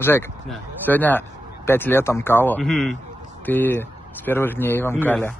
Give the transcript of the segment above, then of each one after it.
Жек, Да. сегодня 5 лет Амкалу. Угу. Ты с первых дней в Амкале.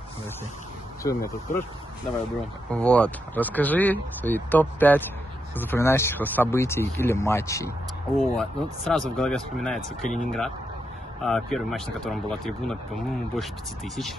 Что у меня тут кружка? Давай, бро. Вот. Расскажи свои топ-5 запоминающихся событий или матчей. О, ну сразу в голове вспоминается Калининград. А, Первый матч, на котором была трибуна, по-моему, больше пяти тысяч.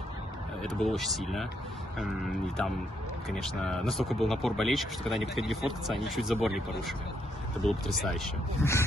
Это было очень сильно. И там, конечно, настолько был напор болельщиков, что когда они приходили фоткаться, они чуть забор не порушили. Это было потрясающе.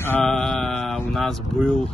А, у нас был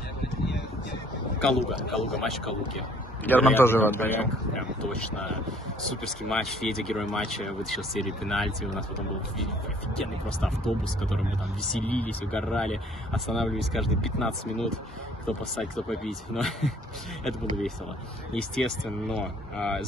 Калуга. Калуга, матч в Калуге. Герман тоже его отметил. Прям точно. Суперский матч. Федя, герой матча, вытащил серию пенальти. У нас потом был офи- офигенный просто автобус, в котором мы там веселились, угорали, останавливались каждые 15 минут, кто поссать, кто попить. Но это было весело. Естественно, но а,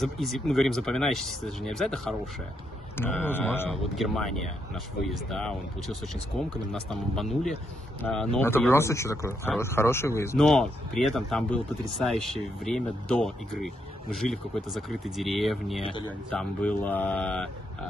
мы говорим запоминающееся, это же не обязательно хорошее. Ну, А, возможно. вот Германия, наш выезд, да, он получился очень скомканным, нас там обманули. а, но Но это в любом этом- случае такой А? хоро- хороший выезд. но при этом там было потрясающее время до игры. Мы жили в какой-то закрытой деревне, там было э,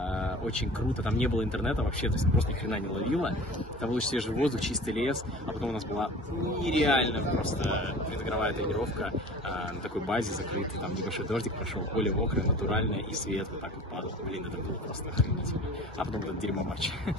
очень круто, там не было интернета вообще, то есть просто ни хрена не ловило. Там был очень свежий воздух, чистый лес, а потом у нас была нереально просто предыгровая тренировка э, на такой базе закрытой, там небольшой дождик прошел, поле мокрое, натуральное и светло, так и падало. Блин, это было просто охренительно. А потом этот дерьмо матч.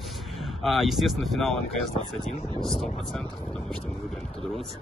А, естественно, финал МКС 21, 100%, потому что мы выиграли Тудроц.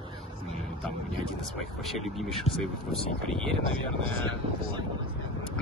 Там у меня один из моих вообще любимейших сейвов во всей карьере, наверное.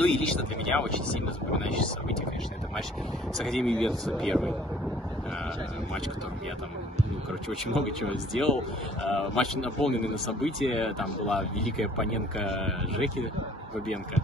Ну и лично для меня очень сильно запоминающееся событие, конечно, это матч с Академией Венца первый. Э, матч, в котором я там, ну, короче, очень много чего сделал. Э, матч наполненный на события. Там была великая оппонентка Жеки Бабенко,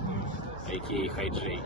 а.к.а. Хайджей.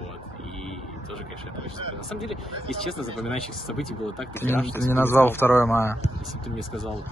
Вот. И тоже, конечно, это очень. На самом деле, если честно, запоминающихся событий было так Ты что ты не назвал сказал- 2 мая. если бы ты мне сказал,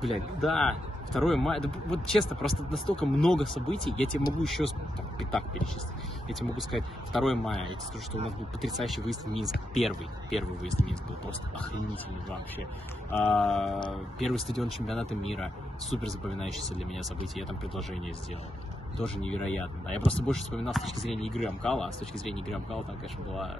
блядь, да, 2 мая, да, вот честно, просто настолько много событий, я тебе могу еще там, пятак перечислить. Я тебе могу сказать 2 мая, я тебе скажу, что у нас был потрясающий выезд в Минск, первый, первый выезд в Минск был просто охренительный вообще. А, первый стадион чемпионата мира, супер запоминающееся для меня событие, я там предложение сделал. Тоже невероятно. Да, я просто больше вспоминал с точки зрения игры Амкала, а с точки зрения игры Амкала там, конечно, была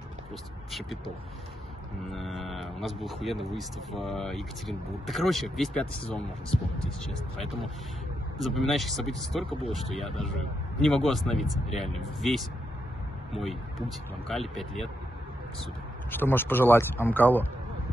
просто шапито. Э, У нас был охуенный выезд в э, Екатеринбург. Да, короче, весь пятый сезон можно вспомнить, если честно. Поэтому запоминающих событий столько было, что я даже не могу остановиться, реально. Весь мой путь в Амкале, 5 лет, супер. Что можешь пожелать Амкалу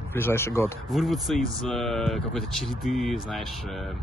в ближайший год? Вырваться из э, какой-то череды, знаешь, э,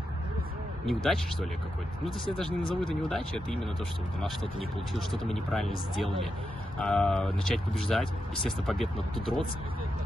неудачи, что ли, какой-то. Ну, то есть я даже не назову это неудачей, это именно то, что вот у нас что-то не получилось, что-то мы неправильно сделали. А, начать побеждать, естественно, побед над Тудроц,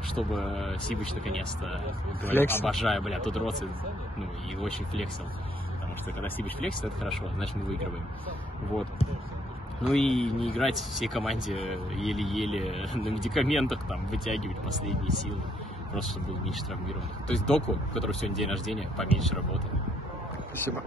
чтобы Сибыч наконец-то говорил, обожаю, бля, Тудроц, и, ну, и очень флексил. Потому что когда Сибыч флексит, это хорошо, значит мы выигрываем. Вот. Ну и не играть всей команде еле-еле на медикаментах, там, вытягивать последние силы, просто чтобы было меньше травмированных. То есть доку, у которого сегодня день рождения, поменьше работать. Спасибо.